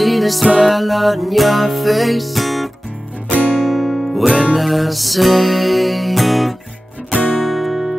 See the smile on your face when I say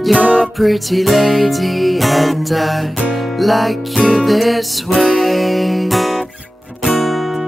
you're a pretty lady and I like you this way.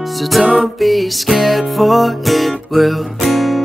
So don't be scared for it will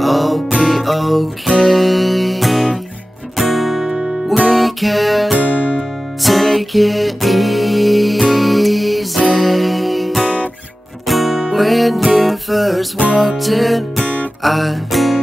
all be okay. We can take it easy. First walked in, I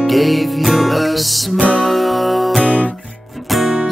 gave you a smile.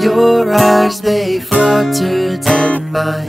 Your eyes they fluttered and my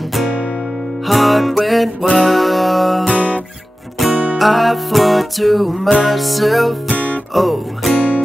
heart went wild. I thought to myself, oh,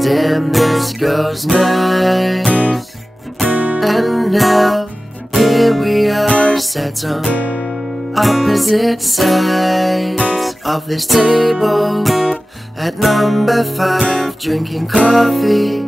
damn, this girl's nice. And now here we are sat on opposite sides of this table at number five, drinking coffee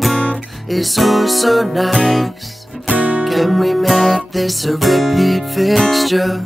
is so so nice. Can we make this a repeat fixture?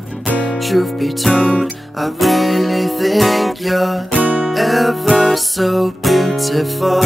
Truth be told, I really think you're ever so beautiful.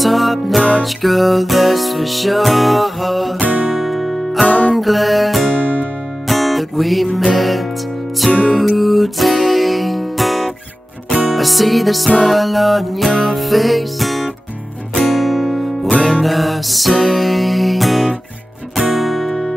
Top notch girl, that's for sure. I'm glad that we met today. See the smile on your face when I say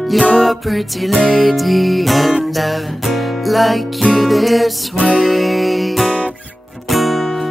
you're a pretty lady and I like you this way.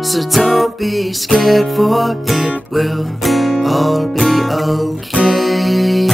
So don't be scared for it will all be okay.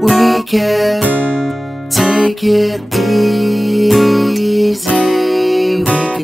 We can take it easy.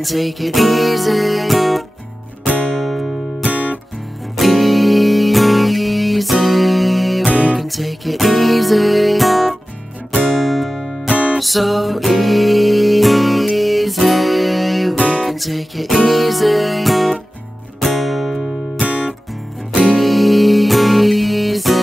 Can take it easy. Easy. We can take it easy. So easy. We can take it easy. Easy.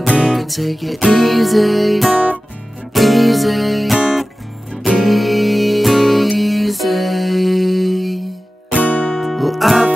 We can take it. Easy. Easy.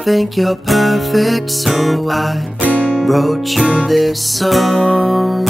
Think you're perfect, so I wrote you this song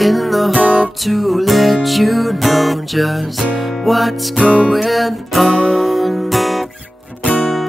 in the hope to let you know just what's going on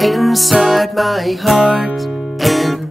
inside my heart and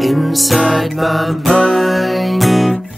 inside my mind.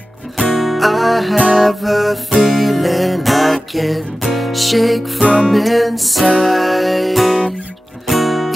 I have a feeling I can shake from inside.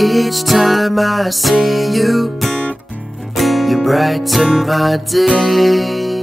Each time I see you, you brighten my day.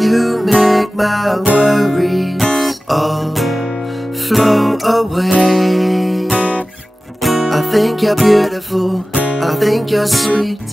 You make my worries all flow away. I think you're beautiful, I think you're sweet.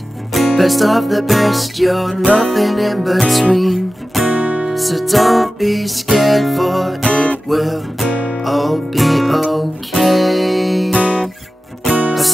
Best of the best, you're nothing in between. So don't be scared, for it will all be okay.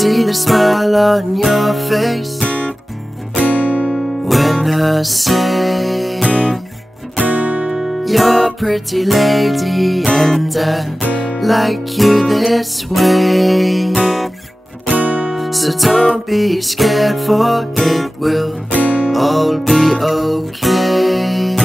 See the smile on your face when I say you're a pretty lady and I like you this way. So don't be scared for it will all be okay.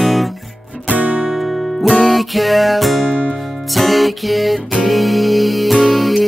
We can take it easy.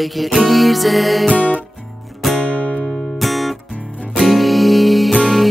Take it easy.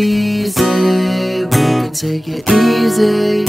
Easy. We can take it easy.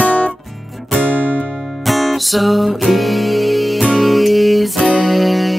So easy.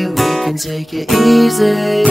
We can take it easy.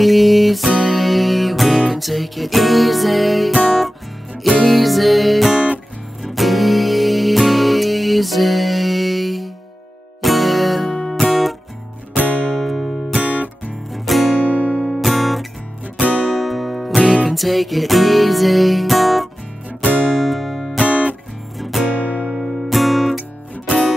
Easy. We can take it easy. Easy. Easy. Can take it easy.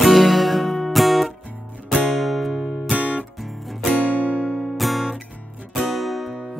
Yeah.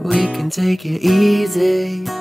We can take it easy.